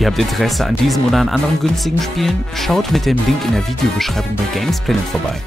Ihr habt Interesse an diesem oder an anderen günstigen Spielen? Schaut mit dem Link in der Videobeschreibung bei Gamesplanet vorbei.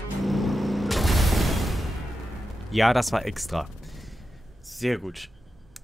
Ja, das war extra. Sehr gut.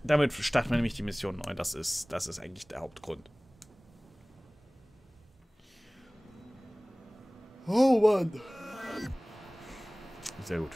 Damit starten wir nämlich die Mission neu. Das ist, das ist eigentlich der Hauptgrund. Oh Mann. Sehr gut.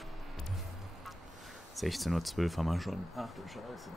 16.12 Uhr haben wir schon. Ach du Scheiße.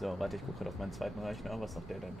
So, warte, ich gucke gerade auf meinen zweiten Rechner. Was sagt der denn?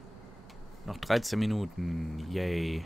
Noch 13 Minuten. Yay.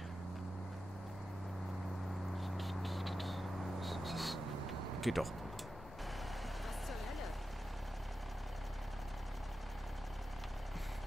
Geht doch.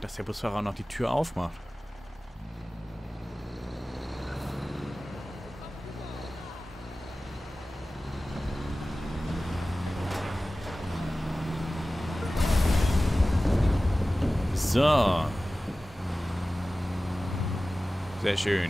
Dass der Busfahrer noch die Tür aufmacht. So. Sehr schön.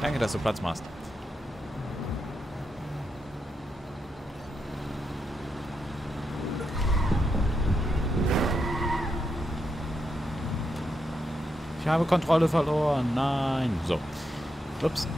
Danke, dass du Platz machst. Ich habe Kontrolle verloren. Nein. So. Ups.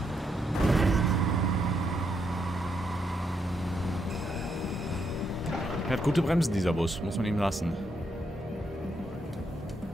Er hat gute Bremsen, dieser Bus. Muss man ihm lassen.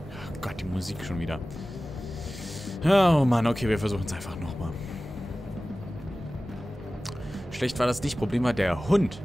Oh Gott, die Musik schon wieder. Oh Mann, okay, wir versuchen es einfach nochmal. Schlecht war das nicht. Problem war der Hund.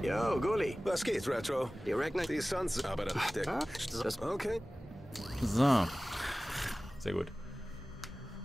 Yo, Gully. Was geht, Retro? Direkt nach die Sons, aber der... Okay. So. Sehr gut.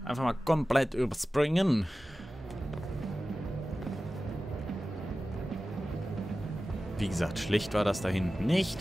Einfach mal komplett überspringen. Wie gesagt, schlecht war das da hinten nicht.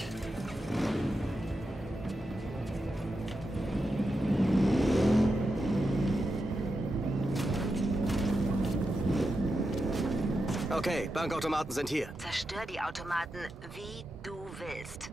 Okay, Bankautomaten sind hier. Zerstör die Automaten, wie du willst.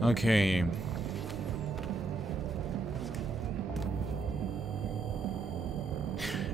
Okay.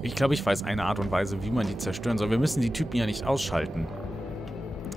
Ich glaube, ich weiß eine Art und Weise, wie man die zerstören soll. Wir müssen die Typen ja nicht ausschalten.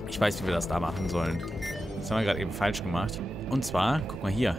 Ich weiß, wie wir das da machen sollen. Das haben wir gerade eben falsch gemacht. Und zwar, guck mal hier.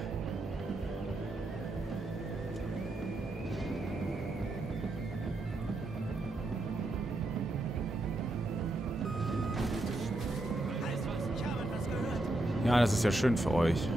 Ja, das ist ja schön für euch.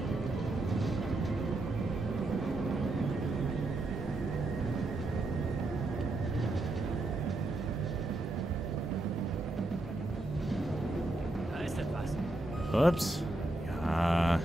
Ups. Ja.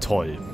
Toll.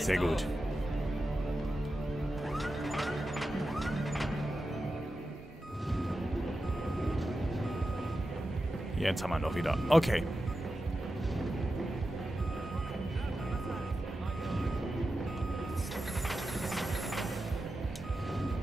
Sehr gut. Jetzt haben wir ihn doch wieder. Okay.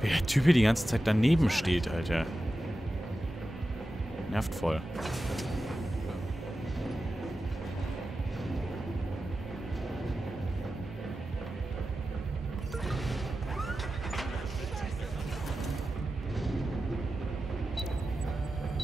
Wie der Typ hier die ganze Zeit daneben steht, Alter. Nervt voll.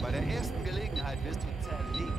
Bei der ersten Gelegenheit wirst du zerlegt.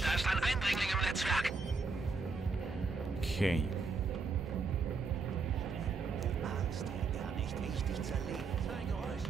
Da ist ein Eindringling im Netzwerk. Okay. Magst du gar nicht richtig zerlegt. Kein Geräusch.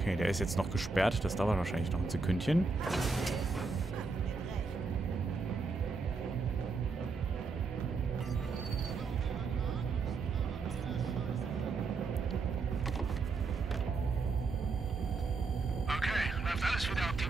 Okay, der ist jetzt noch gesperrt. Das dauert wahrscheinlich noch ein Sekündchen.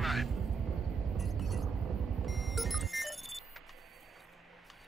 schnallen.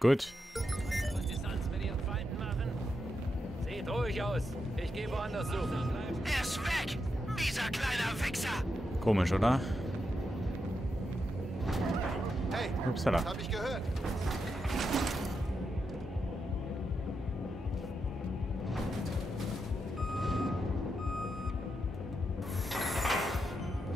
Gut. Was ist als mit ihren Feinden machen? Seht ruhig aus. Ich gehe woanders suchen. Er ist weg! Dieser kleine Wichser! Komisch, oder? Hey, Upsala. das hab ich gehört.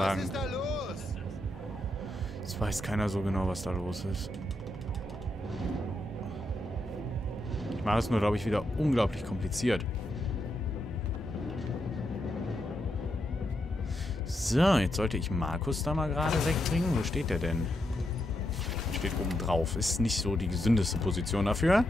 Sagen, ist da los? es weiß keiner so genau, was da los ist. Ich mache es nur, glaube ich, wieder unglaublich kompliziert. So, jetzt sollte ich Markus da mal gerade wegbringen. Wo steht der denn? Steht oben drauf. Ist nicht so die gesündeste Position dafür.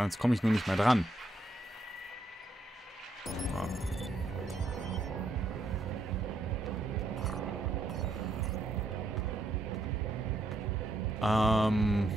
Ja, jetzt komme ich nur nicht mehr dran. Ähm.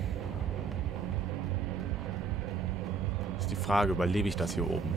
Ist die Frage, überlebe ich das hier oben?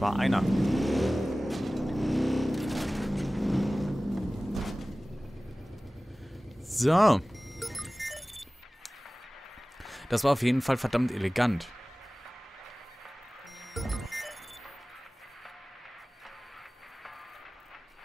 War einer. So. Das war auf jeden Fall verdammt elegant.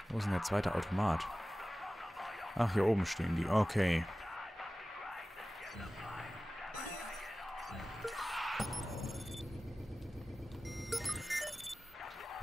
Wo ist denn der zweite Automat? Ach, hier oben stehen die. Okay.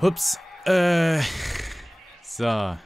Hups. Äh. So.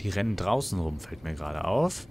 Die rennen draußen rum, fällt mir gerade auf.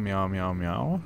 Miau, miau, miau, miau.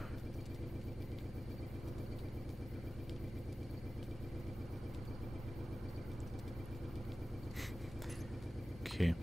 Okay.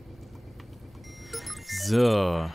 So.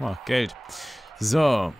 Oh, Geld. So.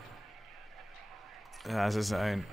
Ja, es ist ein...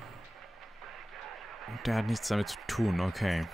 Der hat nichts damit zu tun, okay.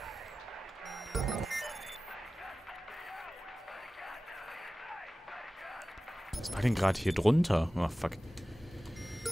Was war denn gerade hier drunter? Oh, fuck.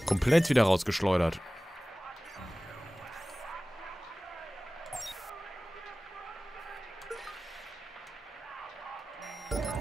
Komplett wieder rausgeschleudert.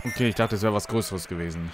Okay, ich dachte, es wäre was Größeres gewesen.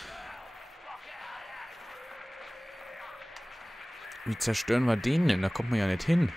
Wie zerstören wir den denn? Da kommt man ja nicht hin.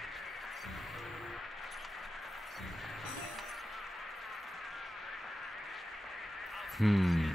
Hm.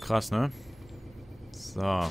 Krass, ne? So.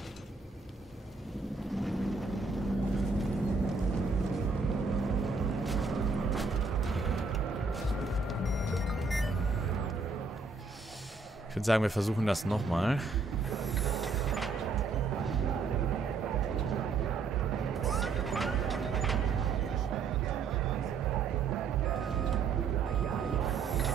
Ich würde sagen, wir versuchen das nochmal.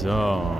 So.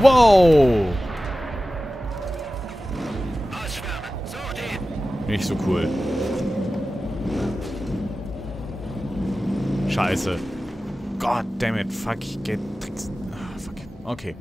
Wow! Nicht so cool. Scheiße. God damn it. Fuck, ich get Tricks. Ah, fuck. Okay.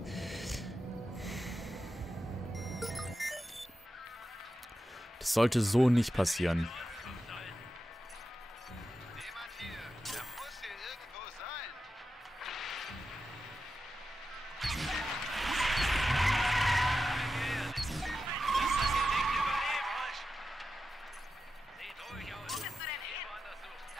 Das sollte so nicht passieren.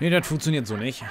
Nee, das funktioniert so nicht.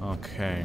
Okay.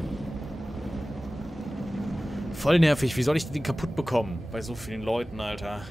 Voll nervig. Wie soll ich den kaputt bekommen? Bei so vielen Leuten, Alter.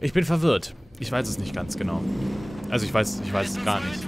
Ich bin verwirrt. Ich weiß es nicht ganz genau. Also ich weiß, ich weiß es gar nicht.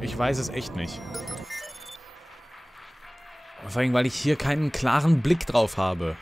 Ich weiß es echt nicht. Vor allem, weil ich hier keinen klaren Blick drauf habe.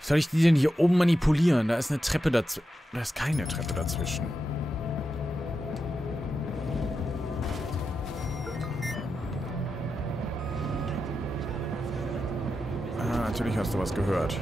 Soll ich die denn hier oben manipulieren? Da ist eine Treppe dazwischen. Da ist keine Treppe dazwischen. Natürlich hast du was gehört.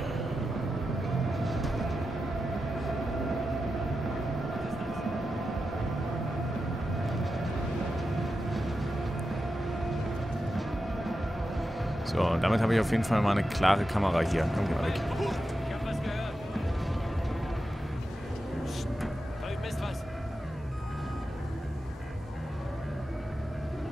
So, damit habe ich auf jeden Fall mal eine klare Kamera hier. Komm, geh mal weg.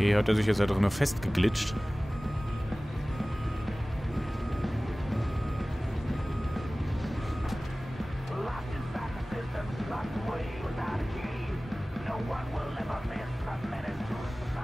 Okay, hat er sich jetzt da drin festgeglitscht.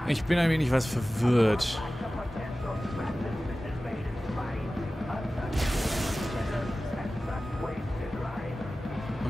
Ich bin ein wenig was verwirrt.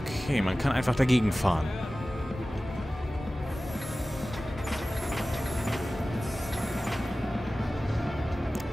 Okay, man kann einfach dagegen fahren.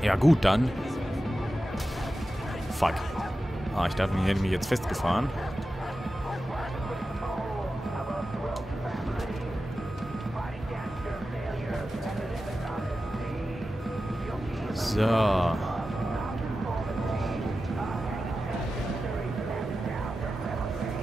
Ja gut, dann. Fuck. Ah, ich dachte, ich hätte mich jetzt festgefahren. So.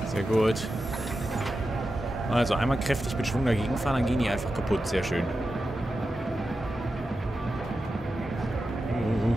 Sehr gut. Also einmal kräftig mit Schwung dagegen fahren, dann gehen die einfach kaputt. Sehr schön. Uh.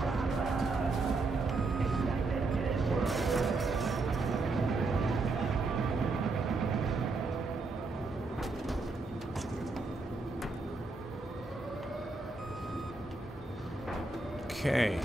Okay.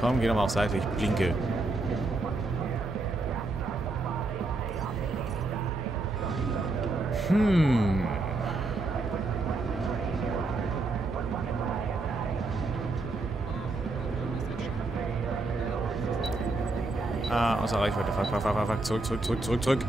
Komm, geh doch mal auf Seite, ich blinke. Hm. Ah, außer Reichweite. Fuck, fuck, fuck, fuck. Zurück, zurück, zurück, zurück, zurück.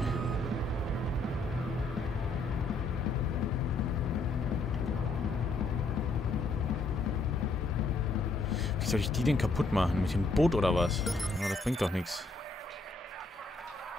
Wie soll ich die denn kaputt machen? Mit dem Boot oder was? Aber das bringt doch nichts.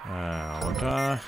Äh, runter.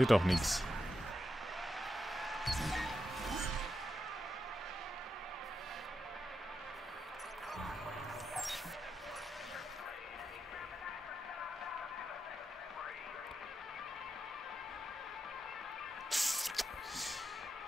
Passiert doch nichts.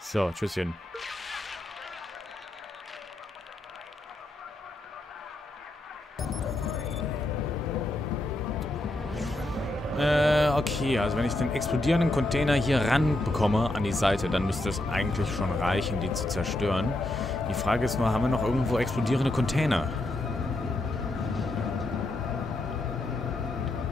So, tschüsschen. Okay, also wenn ich den explodierenden Container hier ranbekomme an die Seite, dann müsste es eigentlich schon reichen, die zu zerstören. Die Frage ist nur, haben wir noch irgendwo explodierende Container?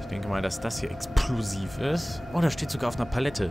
Ich denke mal, dass das hier explosiv ist. Oh, da steht sogar auf einer Palette.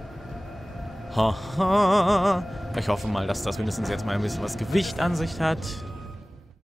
Haha. Ich hoffe mal, dass das mindestens jetzt mal ein bisschen was Gewicht an sich hat.